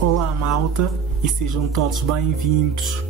Olá malta e sejam todos bem-vindos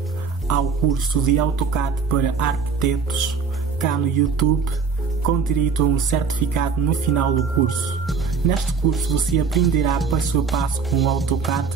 ao curso de AutoCAD para arquitetos cá no YouTube com direito a um certificado no final do curso. Neste curso você aprenderá passo a passo com o AutoCAD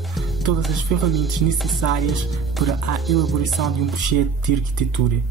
todas as ferramentas necessárias para a elaboração de um projeto de arquitetura,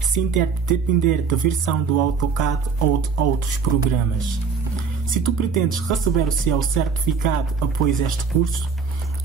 sem ter de depender da versão do AutoCAD ou de outros programas. Se tu pretendes receber o seu certificado após este curso,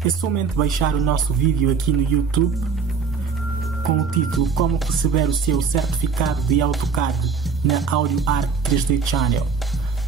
é somente baixar o nosso vídeo aqui no YouTube com o título Como receber o seu certificado de AutoCAD na Audio Art 3D Channel.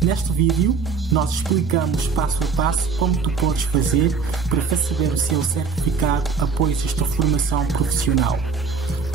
Neste vídeo, nós explicamos passo a passo como tu podes fazer para receber o seu certificado após esta formação profissional.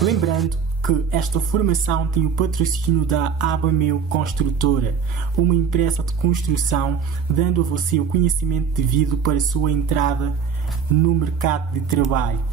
Lembrando que esta formação tem o patrocínio da Abameu Construtora, uma empresa de construção, dando a você o conhecimento devido para a sua entrada no mercado de trabalho.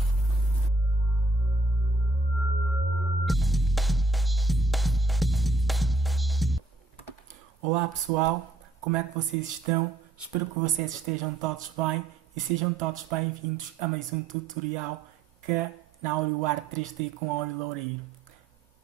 Olá pessoal, como é que vocês estão? Espero que vocês estejam todos bem e sejam todos bem-vindos a mais um tutorial que na AudioArt 3D com óleo loureiro.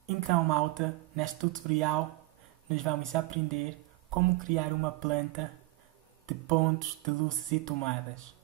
Então, malta, neste tutorial nós vamos aprender como criar uma planta de pontos de luzes e tomadas.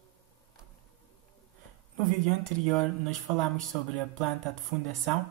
No vídeo anterior nós falamos sobre a planta de fundação,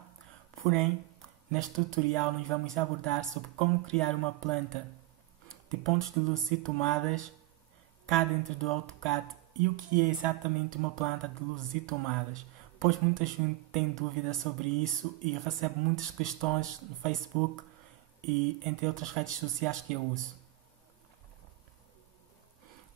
porém neste tutorial nós vamos abordar sobre como criar uma planta de pontos de luzes e tomadas cá dentro do AutoCAD e o que é exatamente uma planta de luzes e tomadas pois muita gente tem dúvidas sobre isso e recebe muitas questões no Facebook e entre outras redes sociais que eu uso.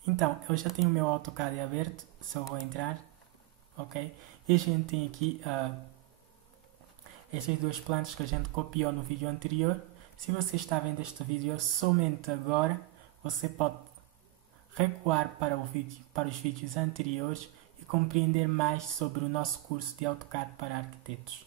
Então, eu já tenho o meu AutoCAD aberto, só vou entrar, ok? E a gente tem aqui uh, estas duas plantas que a gente copiou no vídeo anterior. Se você está vendo este vídeo somente agora, você pode recuar para, o vídeo, para os vídeos anteriores compreender mais sobre o nosso curso de AutoCAD para arquitetos.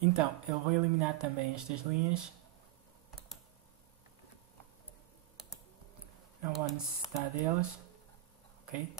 Então, eu vou eliminar também estas linhas. Não há necessidade delas. Ok?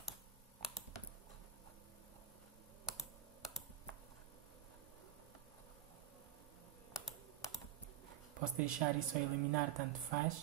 Posso deixar isso a eliminar, tanto faz.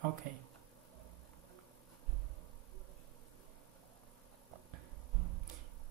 Ok.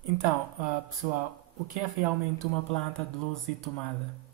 Então, uh, pessoal, o que é realmente uma planta de luz e tomada?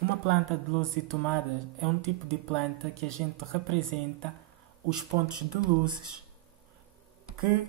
Uma planta de luz e tomada é um tipo de planta que a gente representa os pontos de luzes que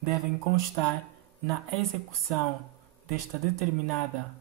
devem constar na execução desta determinada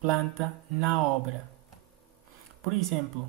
planta na obra. Por exemplo,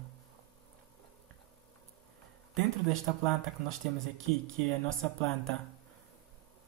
Dentro desta planta que nós temos aqui, que é a nossa planta,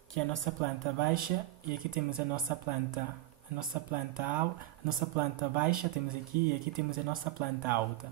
que é a nossa planta baixa, e aqui temos a nossa planta, a nossa planta alta, a nossa planta baixa temos aqui, e aqui temos a nossa planta alta.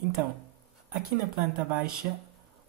Então, aqui na planta baixa,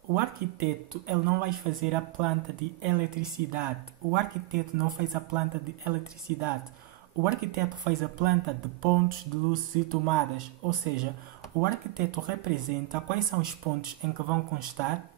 o arquiteto ele não vai fazer a planta de eletricidade. O arquiteto não faz a planta de eletricidade. O arquiteto faz a planta de pontos de luzes e tomadas, ou seja, o arquiteto representa quais são os pontos em que vão constar,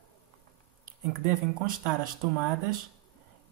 em que devem constar as tomadas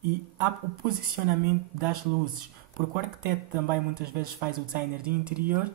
e o posicionamento das luzes, porque o arquiteto também muitas vezes faz o designer de interior,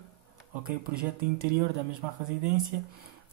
ok, o projeto de interior da mesma residência,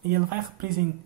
e ele vai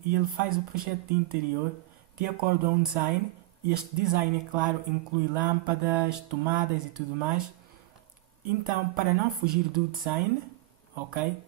e ele faz o projeto de interior de acordo a um design, e este design, é claro, inclui lâmpadas, tomadas e tudo mais. Então, para não fugir do design, ok,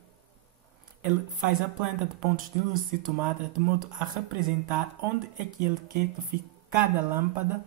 ele faz a planta de pontos de luz e tomada de modo a representar onde é que ele quer que fique cada lâmpada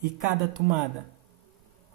e cada tomada.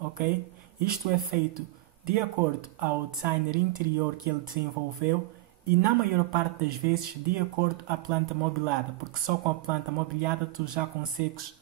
Ok? Isto é feito de acordo ao designer interior que ele desenvolveu e na maior parte das vezes de acordo à planta mobilada, porque só com a planta mobiliada tu já consegues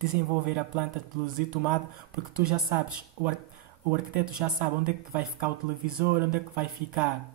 desenvolver a planta de luz e tomada, porque tu já sabes, o, ar o arquiteto já sabe onde é que vai ficar o televisor, onde é que vai ficar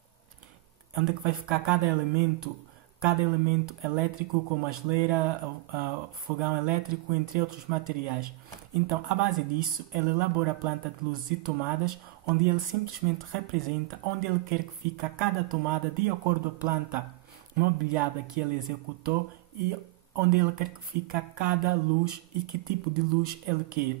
onde é que vai ficar cada elemento cada elemento elétrico, como a geleira, o fogão elétrico, entre outros materiais. Então, à base disso, ele elabora a planta de luzes e tomadas, onde ele simplesmente representa onde ele quer que fique cada tomada de acordo com a planta mobiliada que ele executou e onde ele quer que fique cada luz e que tipo de luz ele quer.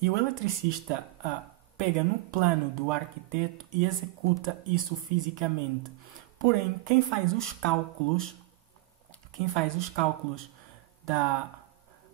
E o eletricista uh, pega no plano do arquiteto e executa isso fisicamente. Porém, quem faz os cálculos, quem faz os cálculos da,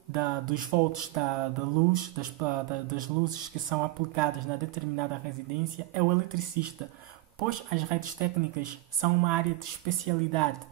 da, dos volts da, da luz, das, da, das luzes que são aplicadas na determinada residência é o eletricista, pois as redes técnicas são uma área de especialidade.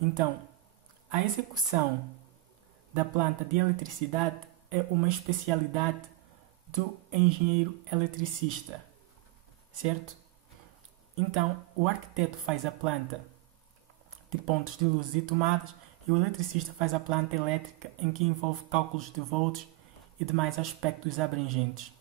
Então, a execução da planta de eletricidade é uma especialidade do engenheiro eletricista, certo? Então, o arquiteto faz a planta de pontos de luzes e tomadas e o eletricista faz a planta elétrica em que envolve cálculos de volts e demais aspectos abrangentes.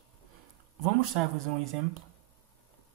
Vou mostrar-vos um exemplo,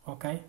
ok?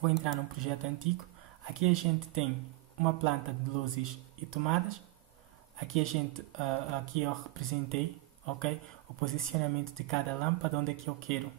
Vou entrar num projeto antigo. Aqui a gente tem uma planta de luzes e tomadas. Aqui a gente, uh, aqui eu representei ok? O posicionamento de cada lâmpada, onde é que eu quero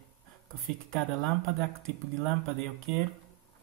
que fique cada lâmpada, que tipo de lâmpada eu quero,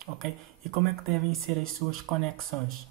ok? E como é que devem ser as suas conexões.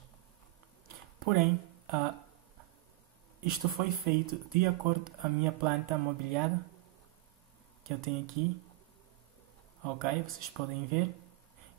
Porém, uh, isto foi feito de acordo com a minha planta mobiliada que eu tenho aqui, ok? Vocês podem ver.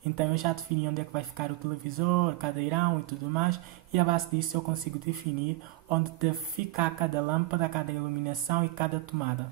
Então eu já defini onde é que vai ficar o televisor, cadeirão e tudo mais, e a base disso eu consigo definir onde deve ficar cada lâmpada, cada iluminação e cada tomada.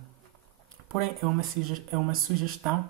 Porém, é uma, é uma sugestão,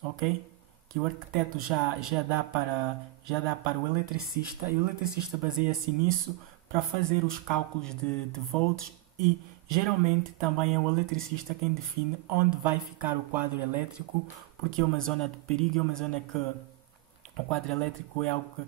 ok? Que o arquiteto já, já, dá para, já dá para o eletricista, e o eletricista baseia-se nisso para fazer os cálculos de, de volts e geralmente também é o eletricista quem define onde vai ficar o quadro elétrico, porque é uma zona de perigo, é uma zona que o quadro elétrico é algo que,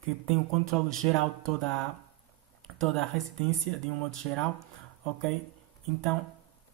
que tem o controle geral de toda a, toda a residência, de um modo geral, ok? Então,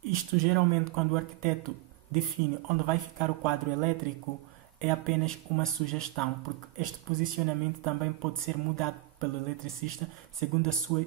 isto geralmente quando o arquiteto define onde vai ficar o quadro elétrico, é apenas uma sugestão, porque este posicionamento também pode ser mudado pelo eletricista segundo a sua,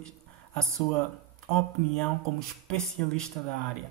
a sua opinião como especialista da área.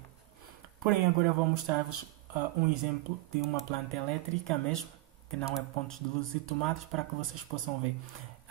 Porém, agora vou mostrar-vos uh, um exemplo de uma planta elétrica mesmo, que não é pontos de luz e tomadas, para que vocês possam ver.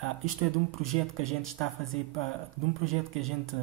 Uh, isto é de um projeto que a gente está a fazer, uh, de um projeto que a gente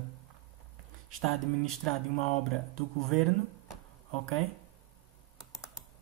está a administrar de uma obra do governo, ok?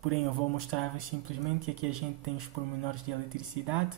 Porém, eu vou mostrar-vos simplesmente, aqui a gente tem os pormenores de eletricidade,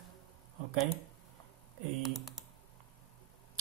ok? E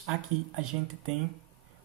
aqui a gente tem,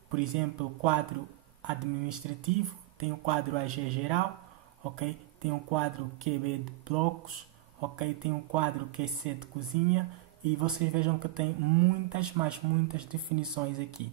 por exemplo, o quadro administrativo, tem o quadro AG geral, ok? Tem o quadro QB de blocos, ok? Tem um quadro que é de cozinha e vocês vejam que tem muitas, mais muitas definições aqui,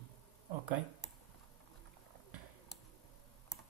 ok?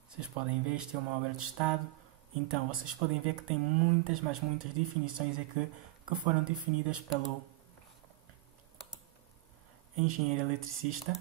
Vocês podem ver, isto é uma obra de Estado, então vocês podem ver que tem muitas, mais muitas definições aqui que foram definidas pelo engenheiro eletricista,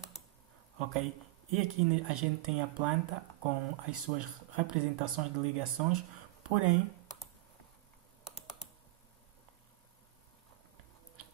ok? E aqui a gente tem a planta com as suas representações de ligações, porém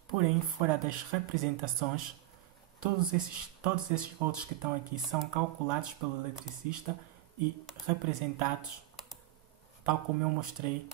Porém, fora das representações, todos esses, todos esses volts que estão aqui são calculados pelo eletricista e representados tal como eu mostrei,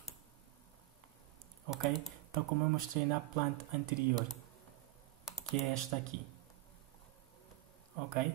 ok? Tal como eu mostrei na planta anterior, que é esta aqui, ok?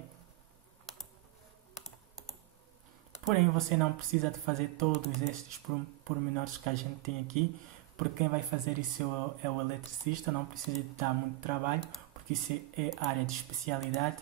Porém, você não precisa de fazer todos estes pormenores que a gente tem aqui, porque quem vai fazer isso é o eletricista, não precisa de dar muito trabalho, porque isso é área de especialidade.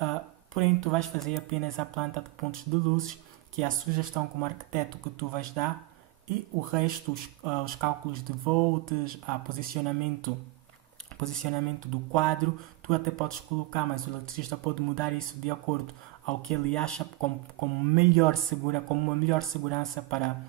Uh, porém, tu vais fazer apenas a planta de pontos de luzes, que é a sugestão como arquiteto que tu vais dar, e o resto, os, uh, os cálculos de volts, a posicionamento, posicionamento do quadro, tu até podes colocar, mas o eletricista pode mudar isso de acordo ao que ele acha como, como melhor segura, como uma melhor segurança para,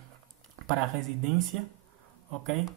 para a residência ok?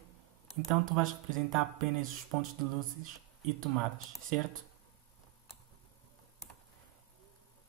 Então tu vais representar apenas os pontos de luzes e tomadas, certo?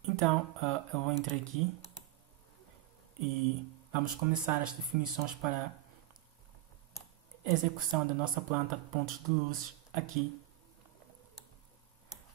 Então uh, eu vou entrar aqui e vamos começar as definições para execução da nossa planta de pontos de luzes aqui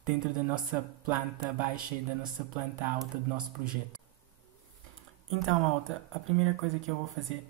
dentro da nossa planta baixa e da nossa planta alta do nosso projeto. Então, alta, a primeira coisa que eu vou fazer,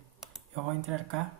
eu vou entrar cá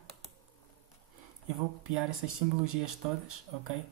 e vou copiar essas simbologias todas, ok?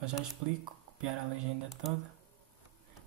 Eu já explico, copiar a legenda toda,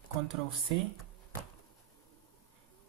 Ctrl C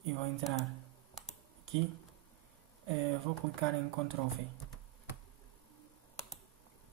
e vou entrar aqui, uh, vou clicar em Ctrl V,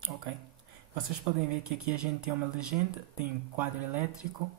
ok? Vocês podem ver que aqui a gente tem uma legenda, tem quadro elétrico,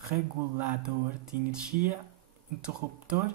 regulador de energia, interruptor,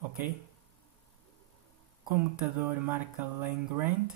ok? Comutador marca Langrand,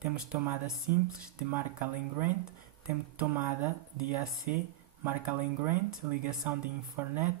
temos tomada simples de marca Langrand, temos tomada de AC marca Langrand, ligação de Infonet,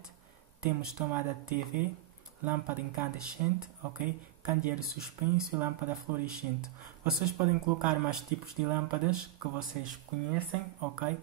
temos tomada TV, lâmpada incandescente, ok? Candeeiro suspenso e lâmpada fluorescente. Vocês podem colocar mais tipos de lâmpadas que vocês conhecem, ok?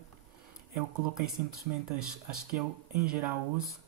Eu coloquei simplesmente as, as que eu em geral uso,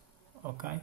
ok?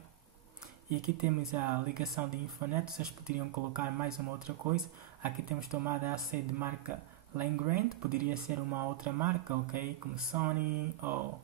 E aqui temos a ligação de Infonet, vocês poderiam colocar mais uma outra coisa. Aqui temos tomada AC de marca Langrand, poderia ser uma outra marca, ok? Como Sony ou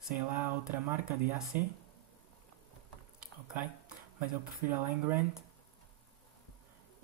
sei lá, outra marca de AC, ok? Mas eu prefiro a Line Grant.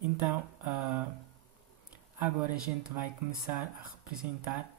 Então, uh, agora a gente vai começar a representar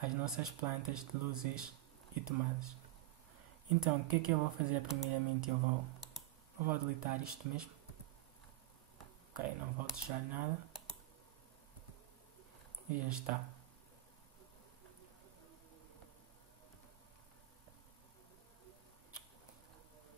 as nossas plantas de luzes e tomadas. Então, o que é que eu vou fazer primeiramente? Eu vou, eu vou deletar isto mesmo. Ok, não vou deixar nada. E já está.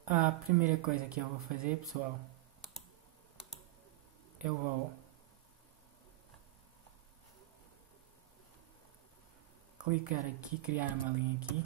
A primeira coisa que eu vou fazer, pessoal, eu vou clicar aqui, criar uma linha aqui.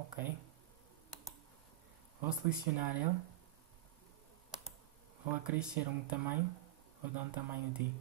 Ok. Vou selecionar ele. Vou acrescer um tamanho. Vou dar um tamanho de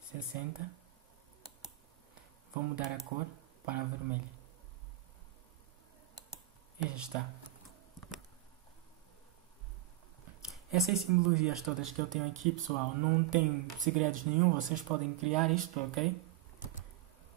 60. Vou mudar a cor para vermelho. E já está. Essas simbologias todas que eu tenho aqui, pessoal, não tem segredos nenhum. Vocês podem criar isto, ok?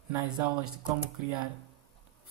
Nas aulas de como criar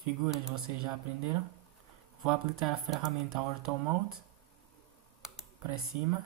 figuras, vocês já aprenderam. Vou aplicar a ferramenta Auto Mode para cima.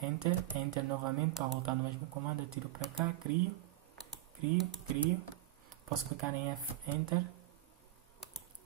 Enter, Enter novamente para voltar no mesmo comando. Eu tiro para cá, crio, crio, crio. Posso clicar em F, Enter,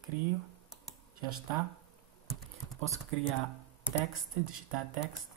crio, já está. Posso criar text, digitar text,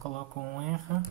coloco um R,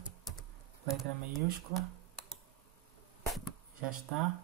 letra maiúscula, já está.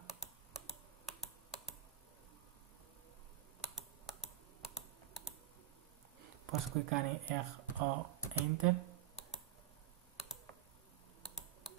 Posso clicar em R, O, Enter.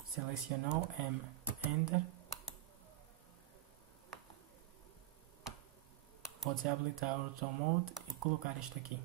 Selecionou M, Enter. Vou desabilitar o Auto Mode e colocar isto aqui.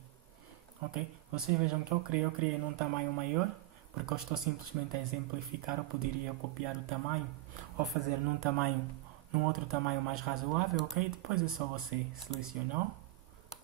Ok? Vocês vejam que eu criei, eu criei num tamanho maior, porque eu estou simplesmente a exemplificar, eu poderia copiar o tamanho, ou fazer num tamanho, num outro tamanho mais razoável, ok? Depois é só você selecionou,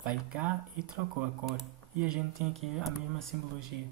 vai cá e trocou a cor. E a gente tem aqui a mesma simbologia,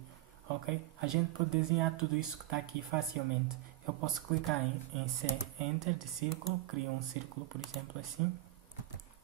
ok? A gente pode desenhar tudo isso que está aqui facilmente. Eu posso clicar em, em C, Enter de círculo, crio um círculo, por exemplo, assim,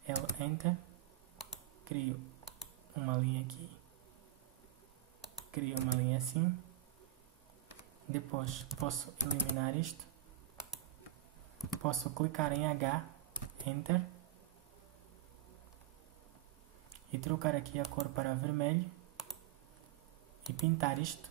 L, Enter, crio uma linha aqui, crio uma linha assim, depois posso eliminar isto, posso clicar em H, Enter, e trocar aqui a cor para vermelho, e pintar isto,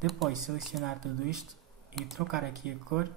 depois selecionar tudo isto, e trocar aqui a cor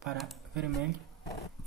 para vermelho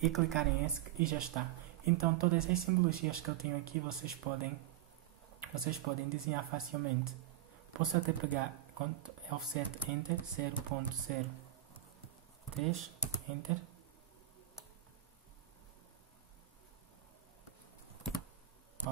e clicar em ESC e já está. Então todas as simbologias que eu tenho aqui vocês podem vocês podem desenhar facilmente. Posso até pegar offset enter 0.03 enter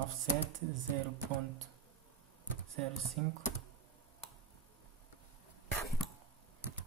offset 0.05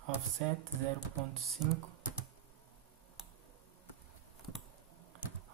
offset 0.5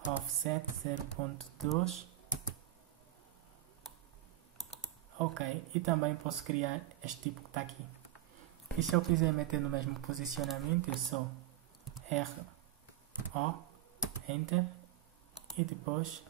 offset 0.2 Ok, e também posso criar este tipo que está aqui. E se eu quiser meter no mesmo posicionamento, eu só R, O, Enter e depois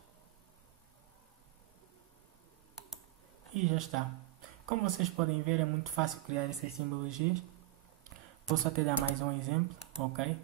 e já está. Como vocês podem ver, é muito fácil criar essas simbologias. Posso até dar mais um exemplo, ok?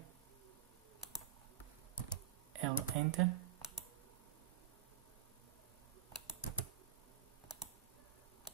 L, Enter.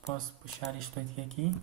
Posso puxar isto aqui, aqui.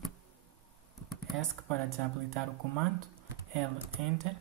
ESC para desabilitar o comando. L, Enter.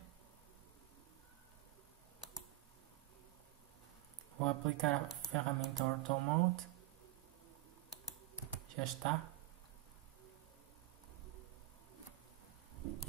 Vou aplicar a ferramenta Auto Mode. Já está.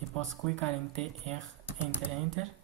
E posso clicar em TR, Enter, Enter.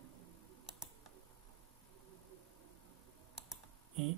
E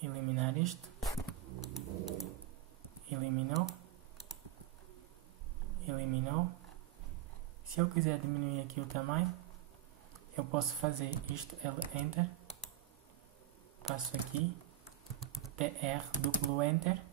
eliminar isto. Eliminou. Eliminou. Se eu quiser diminuir aqui o tamanho, eu posso fazer isto, Enter passo aqui, TR duplo Enter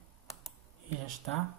e já está.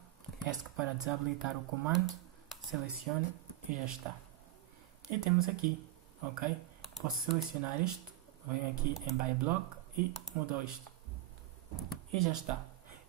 ESC para desabilitar o comando, selecione e já está. E temos aqui, ok? Posso selecionar isto, venho aqui em By Block e mudou isto. E já está.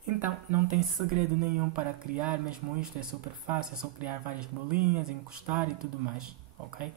Então, não tem segredo nenhum para criar, mesmo isto é super fácil, é só criar várias bolinhas, encostar e tudo mais, ok?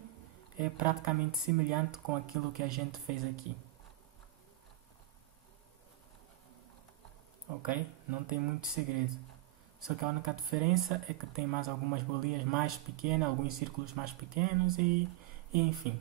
É praticamente semelhante com aquilo que a gente fez aqui. Ok? Não tem muito segredo. Só que a única diferença é que tem mais algumas bolinhas mais pequenas, alguns círculos mais pequenos e, e enfim.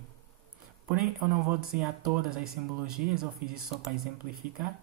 Porém, eu não vou desenhar todas as simbologias, eu fiz isso só para exemplificar.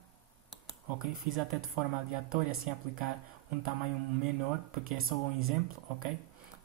Ok? Fiz até de forma aleatória, sem aplicar um tamanho menor, porque é só um exemplo, ok?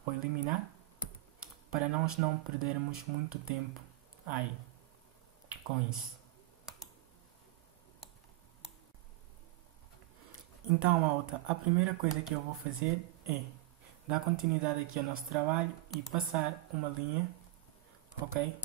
Vou eliminar, para nós não perdermos muito tempo aí com isso. Então, malta, a primeira coisa que eu vou fazer é dar continuidade aqui ao nosso trabalho e passar uma linha, ok?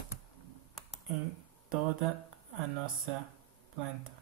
Em toda a nossa planta.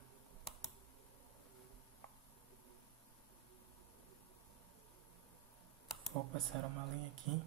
Vou passar uma linha aqui.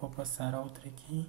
Vou passar outra aqui.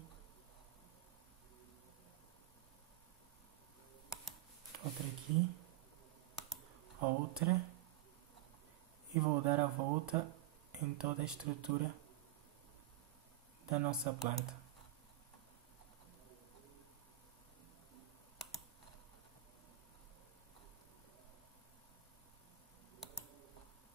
Outra aqui, outra e vou dar a volta em toda a estrutura da nossa planta.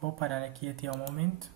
Vou parar aqui até o momento.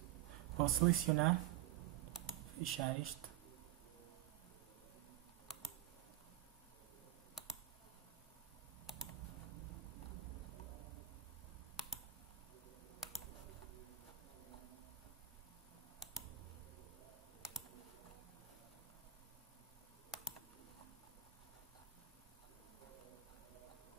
Vou selecionar, fechar isto.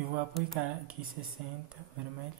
E vou aplicar aqui 60 vermelho.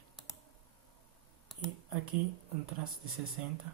E aqui um traço de 60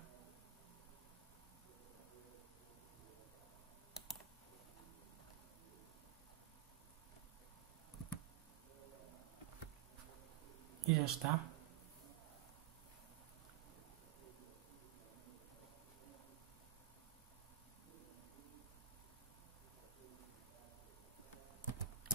e já está.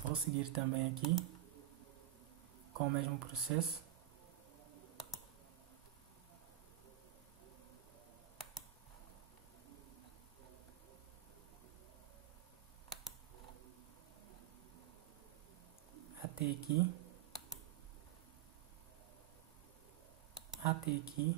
Vou seguir também aqui com o mesmo processo. Até aqui. Até aqui.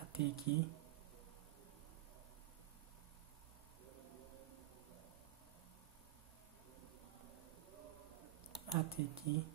Até aqui. Até aqui.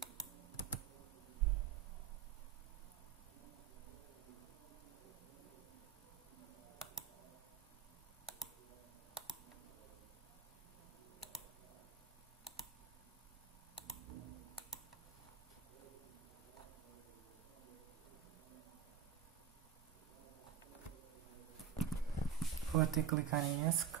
Vou até clicar em ESC.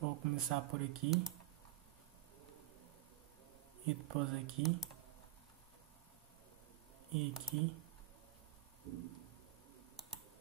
Vou começar por aqui. E depois aqui. E aqui.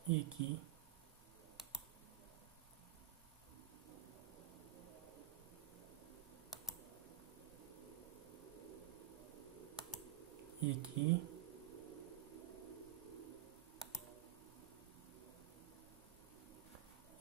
E aqui. E aqui.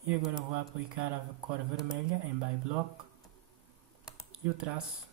E agora vou aplicar a cor vermelha em by block e o traço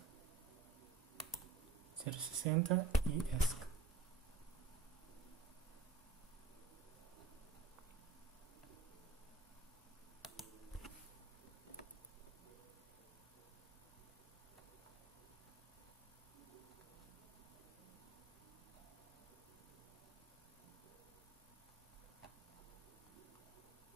060 e ESC.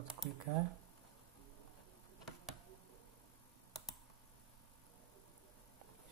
Pode clicar.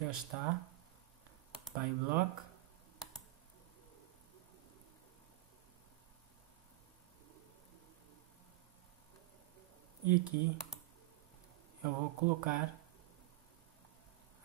Já está. By block. E aqui eu vou colocar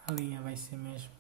a linha vai ser mesmo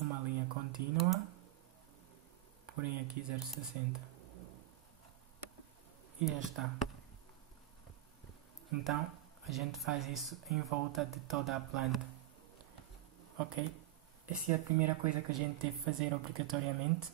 uma linha contínua porém aqui 0,60 e já está. Então a gente faz isso em volta de toda a planta. Ok? Essa é a primeira coisa que a gente deve fazer obrigatoriamente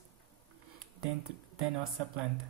dentro da nossa planta.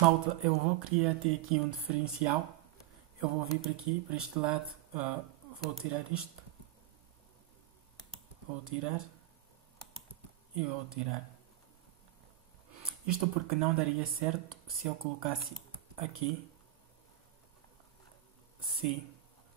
Malta, eu vou criar até aqui um diferencial. Eu vou vir para aqui, para este lado, uh, vou tirar isto, vou tirar e vou tirar. Isto porque não daria certo se eu colocasse aqui, se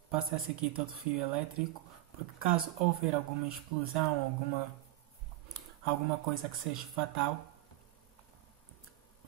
passasse aqui todo o fio elétrico, porque caso houver alguma explosão, alguma, alguma coisa que seja fatal,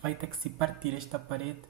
vai ter que se partir esta parede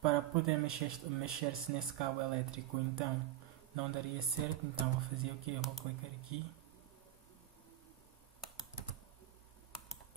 para poder mexer-se mexer nesse cabo elétrico então não daria certo então vou fazer o que eu vou clicar aqui.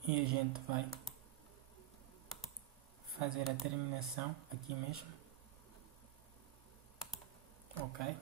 E a gente vai fazer a terminação aqui mesmo. Ok.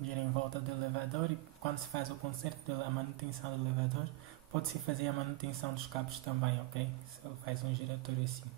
Gira em volta do elevador e quando se faz o conserto da manutenção do elevador pode-se fazer a manutenção dos cabos também ok? Se ele faz um giratório assim.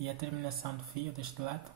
E a terminação do fio deste lado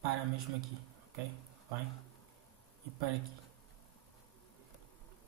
para mesmo aqui, ok? Vai e para aqui.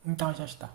Então já está.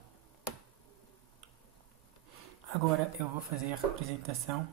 Agora eu vou fazer a representação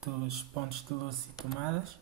dos pontos de luz e tomadas,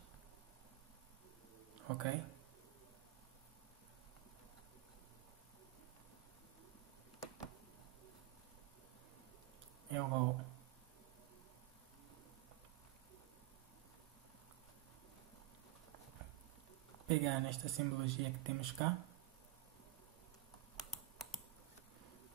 ok? Eu vou pegar nesta simbologia que temos cá.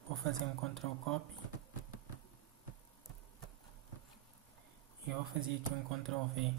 Vou fazer um Ctrl Copy. E vou fazer aqui um Ctrl V.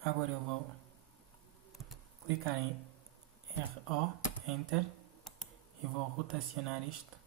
Agora eu vou clicar em RO, Enter, e vou rotacionar isto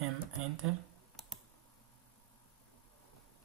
M Enter.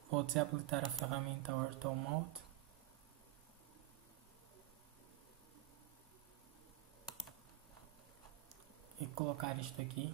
Vou desabilitar a ferramenta Auto Mode. e colocar isto aqui.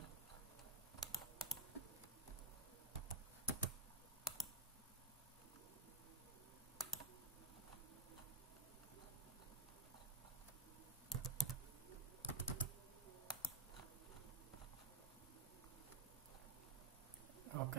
Ok.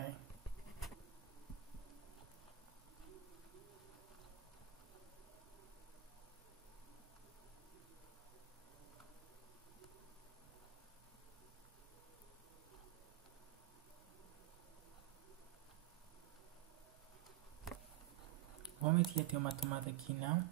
Provavelmente ia ter uma tomada aqui, não?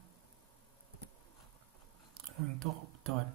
Um interruptor.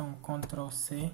Então, Ctrl C,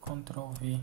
Ctrl V.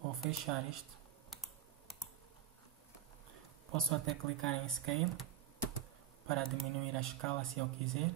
Vou fechar isto. Posso até clicar em Scale para diminuir a escala se eu quiser.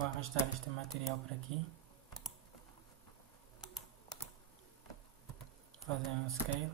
Vou arrastar este material para aqui. Fazer um scale.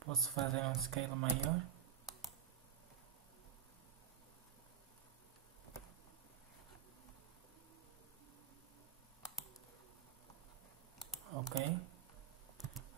Posso fazer um scale maior. Ok.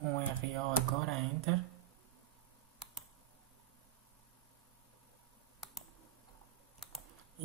Um RO agora, Enter.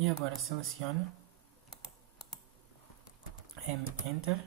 E agora seleciono M Enter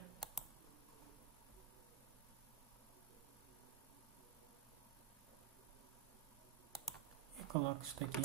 e coloco isto aqui.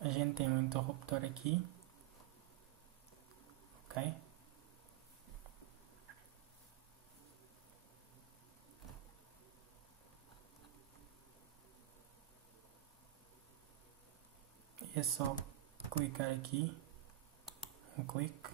A gente tem um interruptor aqui, ok? É só clicar aqui, um clique.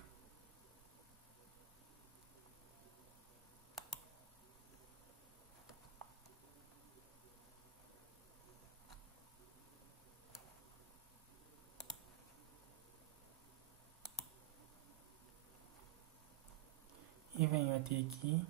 E venho até aqui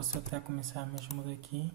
Posso até começar mesmo daqui.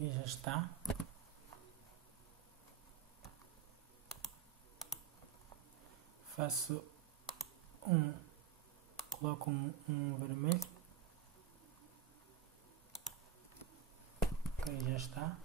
E já está. Faço um, coloco um, um vermelho. Ok, já está.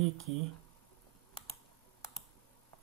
E aqui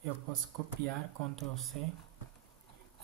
eu posso copiar Ctrl C,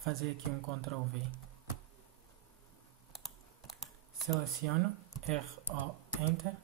fazer aqui um Ctrl V. Seleciono RO Enter,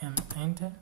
M Enter.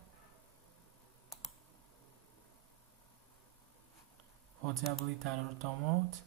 Vou desabilitar o Auto Mode.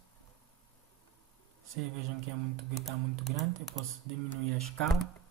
Se vejam que é muito, está muito grande, eu posso diminuir a escala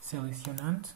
selecionando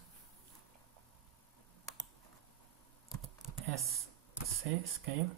SC Scale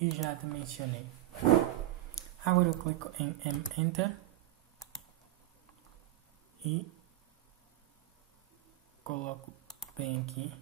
e já dimensionei. Agora eu clico em M Enter e coloco bem aqui.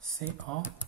CO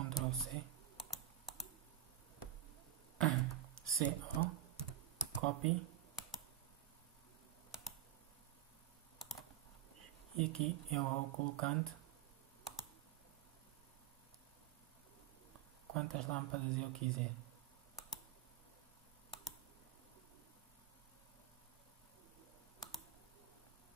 Ctrl C. CO copy. E aqui eu vou colocando quantas lâmpadas eu quiser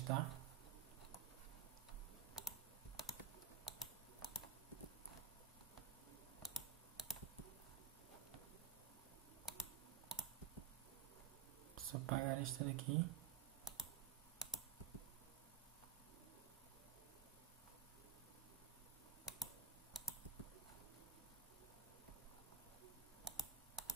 E já está. Só apagar esta daqui.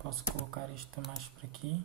Posso colocar isto mais por aqui.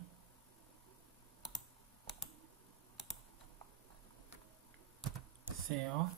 CO.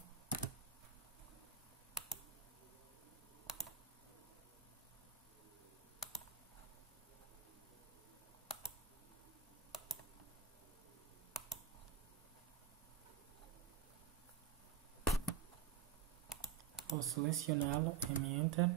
Vou selecioná-lo, M Enter.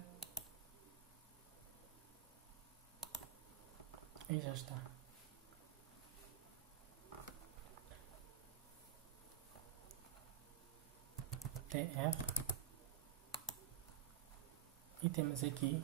E já está. TR. E temos aqui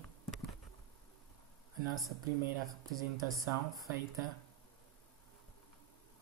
a nossa primeira representação feita.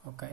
Ok?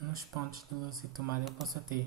Nos pontos de luz e tomada eu posso ter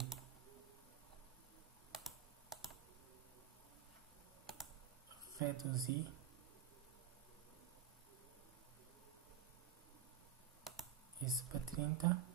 reduzir isso para 30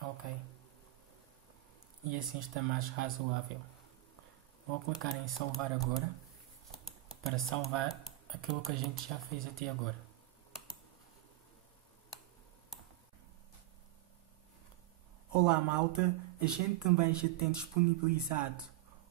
ok. E assim está mais razoável. Vou clicar em salvar agora para salvar aquilo que a gente já fez até agora. Olá malta, a gente também já tem disponibilizado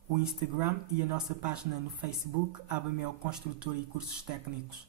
o Instagram e a nossa página no Facebook, Abamel Construtor e Cursos Técnicos.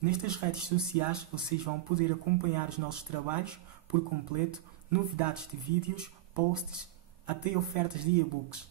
Nestas redes sociais vocês vão poder acompanhar os nossos trabalhos por completo, novidades de vídeos, posts, até ofertas de e-books.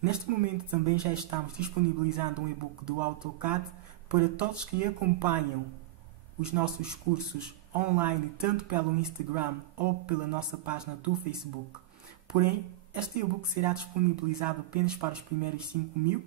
Neste momento também já estamos disponibilizando um e-book do AutoCAD para todos que acompanham os nossos cursos online tanto pelo Instagram ou pela nossa página do Facebook. Porém, este e-book será disponibilizado apenas para os primeiros 5 mil,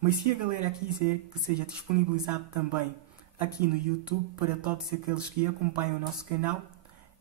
mas se a galera quiser que seja disponibilizado também aqui no YouTube para todos aqueles que acompanham o nosso canal,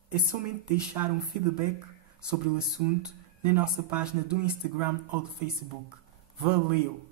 é somente deixar um feedback sobre o assunto na nossa página do Instagram ou do Facebook. Valeu!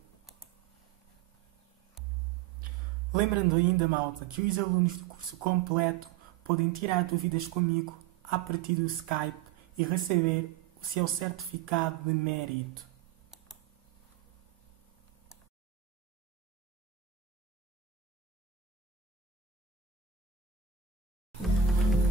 Lembrando ainda, malta, que os alunos do curso completo podem tirar dúvidas comigo a partir do Skype e receber o seu certificado de mérito.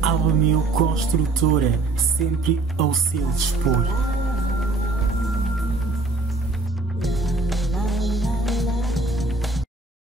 Alma Mil Construtora, sempre ao seu dispor.